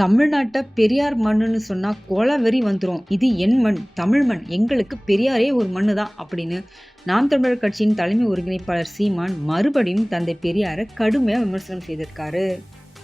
தமிழ்நாட்டை பெரியார் மண்ணுன்னு சொன்னால் கொலவெறி வந்துடும் இது என் மண் தமிழ் மண். எங்களுக்கு பெரியாரே ஒரு மண்ணு தான் அப்படின்னு நாம் தமிழர் கட்சியின் தலைமை ஒருங்கிணைப்பாளர் சீமான் மறுபடியும் தந்தை பெரியாரை கடுமையாக விமர்சனம் செய்திருக்காரு.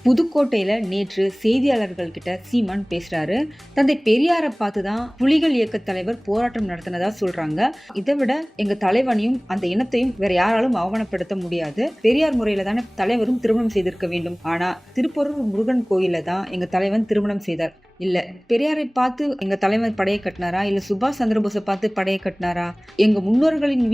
புதுக்கோட்டையில் நேற்று செய்தியாளர்கள்கிட்ட சீமான் பேசுகிறாரு தந்தை பெரியாரை பார்த்து தான் புலிகள் இயக்க தலைவர் போராட்டம் நடத்தினதா சொல்கிறாங்க இதை விட எங்கள் தலைவனையும் அந்த இனத்தையும் வேற யாராலும் அவமானப்படுத்த முடியாது. பெரியார் முறையில் தானே தலைவரும் திருமணம் செய்திருக்க வேண்டும். ஆனால் திருப்பரூர் முருகன் கோயிலில் தான் எங்கள் தலைவன் திருமணம் செய்தார். இல்லை பெரியாரை பார்த்து எங்கள் தலைவர் படையை கட்டினாரா? இல்லை சுபாஷ் சந்திரபோஸை பார்த்து படையை கட்டினாரா? எங்கள் முன்னோர்களின்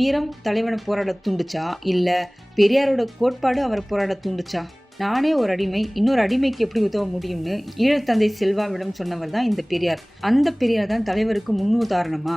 வீரம் தலைவனை போராட தூண்டுச்சா? இல்லை பெரியாரோட கோட்பாடு அவரை போராட தூண்டுச்சா? நானே ஒரு அடிமை இன்னொரு அடிமைக்கு எப்படி உதவ முடியும்னு ஈழத்தந்தை செல்வாவிடம் சொன்னவர் தான் இந்த பெரியார். அந்த பெரியார் தான் தலைவருக்கு முன்னுதாரணமா?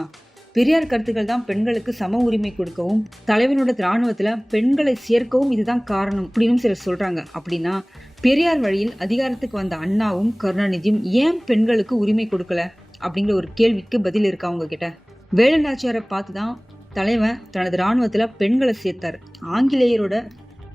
பெரியார் கருத்துக்கள் தான் பெண்களுக்கு சம உரிமை கொடுக்கவும் தலைவனோட இராணுவத்தில் பெண்களை சேர்க்கவும் இதுதான் காரணம் அப்படின்னு சிலர் சொல்கிறாங்க அப்படின்னா பெரியார் வழியில் அதிகாரத்துக்கு வந்த அண்ணாவும் கருணாநிதியும் ஏன் பெண்களுக்கு உரிமை கொடுக்கல? அப்படிங்கிற ஒரு கேள்விக்கு பதில் இருக்கா உங்ககிட்ட வேலநாச்சியாரை பார்த்து தான் தலைவன் தனது இராணுவத்தில் பெண்களை சேர்த்தார். ஆங்கிலேயரோட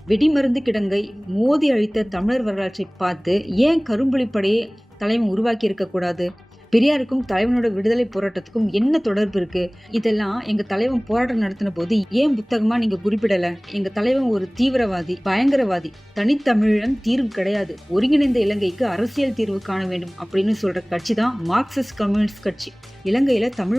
வெடிமருந்து கிடங்கை மோதி அழித்த தமிழர் வரலாற்றை பார்த்து ஏன் கரும்புலிப்படையை தலைமை உருவாக்கி இருக்கக்கூடாது பெரியாருக்கும் தலைவனோட விடுதலை போராட்டத்துக்கும் என்ன தொடர்பு இருக்கு? இதெல்லாம் எங்க தலைவன் போராட்டம் நடத்தின போது ஏன் புத்தகமா நீங்க குறிப்பிடல? எங்க தலைவன் ஒரு தீவிரவாதி பயங்கரவாதி. தனித்தமிழன் தீர்வு கிடையாது. ஒருங்கிணைந்த இலங்கைக்கு அரசியல் தீர்வு காண வேண்டும் அப்படின்னு சொல்ற கட்சி தான் மார்க்சிஸ்ட் கம்யூனிஸ்ட் கட்சி. இலங்கையில தமிழ்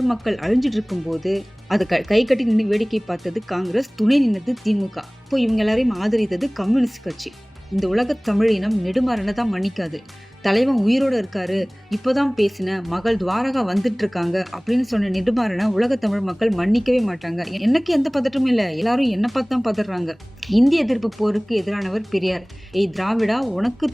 மக்கள் அழிஞ்சிட்டு இருக்கும்போது அது க கை கட்டி நின்று வேடிக்கை பார்த்தது காங்கிரஸ் துணை நின்னது திமுக. இப்போ இவங்க எல்லாரையும் ஆதரித்தது கம்யூனிஸ்ட் கட்சி. இந்த உலகத் தமிழ் இனம் நெடுமாறனை தான் மன்னிக்காது. தலைவன் உயிரோட இருக்காரு இப்போதான் பேசின மகள் துவாரகா வந்துட்டு இருக்காங்க அப்படின்னு சொன்ன நெடுமாறனை உலக தமிழ் மக்கள் மன்னிக்கவே மாட்டாங்க. எனக்கு எந்த பதட்டமும் இல்லை எல்லாரும் என்ன பார்த்து தான் பதறாங்க. இந்திய எதிர்ப்பு போருக்கு எதிரானவர் பெரியார். ஏய் திராவிடா உனக்கு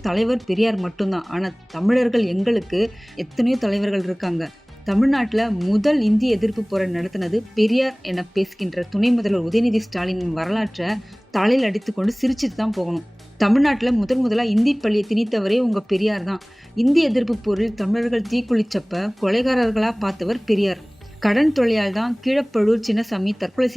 தலைவர் பெரியார் மட்டும்தான். ஆனால் தமிழர்கள் எங்களுக்கு எத்தனையோ தலைவர்கள் இருக்காங்க. தமிழ்நாட்டில் முதல் இந்திய எதிர்ப்பு போரை நடத்தினது பெரியார் என பேசுகின்ற துணை முதல்வர் உதயநிதி ஸ்டாலின் வரலாற்றை தலையில் அடித்துக்கொண்டு சிரிச்சுட்டு தான் போகணும். தமிழ்நாட்டில் முதன் முதலாக இந்தி பள்ளியை திணித்தவரே உங்கள் பெரியார் தான். இந்தி எதிர்ப்பு போரில் தமிழர்கள் தீக்குளிச்சப்ப கொலைகாரர்களாக பார்த்தவர் பெரியார். கடன் தொழிலால் தான் கீழப்பழூர் சின்னசாமி தற்கொலை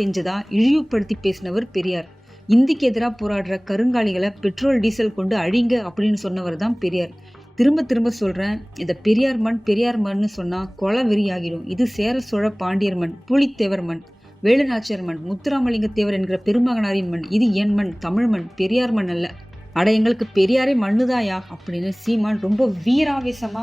செஞ்சதா இழிவுபடுத்தி பேசினவர் பெரியார். இந்திக்கு எதிராக போராடுற கருங்காலிகளை பெட்ரோல் டீசல் கொண்டு அழிங்க அப்படின்னு சொன்னவர் தான் பெரியார். திரும்ப திரும்ப சொல்கிறேன் இதை பெரியார் மண் பெரியார் மண்னு சொன்னால் கொலை வெறியாகிடும். இது சேர சோழ பாண்டியர் மண் புலித்தேவர் மண் வேலுநாச்சியார் மண் முத்துராமலிங்க தேவர் என்கிற பெருமகனாரின் மண் இது என் மண் தமிழ் மண் பெரியார் மண் அல்ல. அட எங்களுக்கு பெரியாரே மண்ணுதாயா? அப்படின்னு சீமான் ரொம்ப வீராவேசமா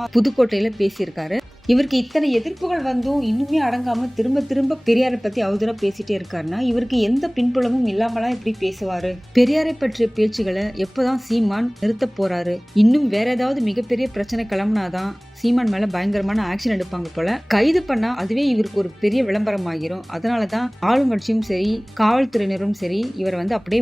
புதுக்கோட்டையில பேசியிருக்காரு. இவருக்கு இத்தனை எதிர்ப்புகள் வந்தும் இன்னுமே அடங்காமல் திரும்ப திரும்ப பெரியாரை பற்றி அவதூறாக பேசிட்டே இருக்காருன்னா இவருக்கு எந்த பின்புலமும் இல்லாமலாம் இப்படி பேசுவார்? பெரியாரை பற்றிய பேச்சுகளை எப்போதான் சீமான் நிறுத்த போகிறாரு இன்னும் வேற ஏதாவது மிகப்பெரிய பிரச்சனை கிளம்புனாதான் சீமான் மேலே பயங்கரமான ஆக்ஷன் எடுப்பாங்க போல. கைது பண்ணால் அதுவே இவருக்கு ஒரு பெரிய விளம்பரம் ஆகிரும் அதனாலதான் ஆளுங்கட்சியும் சரி காவல்துறையினரும் சரி இவரை வந்து அப்படியே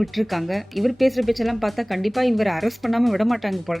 விட்டுருக்காங்க. இவர் பேசுகிற பேச்செல்லாம் பார்த்தா கண்டிப்பாக இவரை அரெஸ்ட் பண்ணாமல் விட மாட்டாங்க போல.